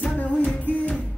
tell me who you're kidding.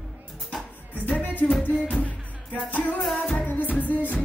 Cause they made you addicted. Got you right back in this position.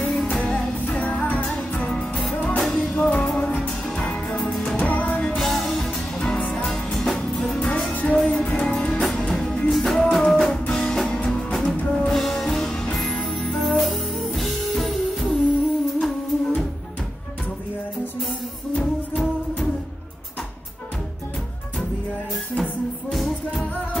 We ice and some fools.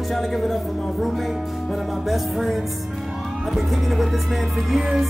want y'all to give it up for my roommate, one of my best friends. I've been kicking it with this man for years,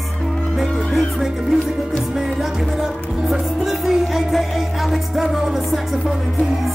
making beats, making music with this man. Y'all give it up for Spliffy, aka Alex Durrow on the saxophone and keys.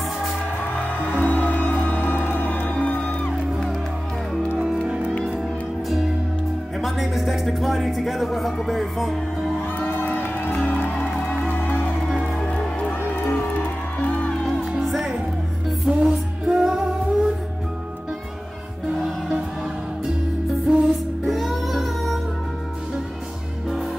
And my name is Dexter Claudia together with Huckleberry Funk.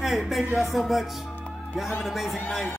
hey, thank y'all so much. Y'all have an amazing night.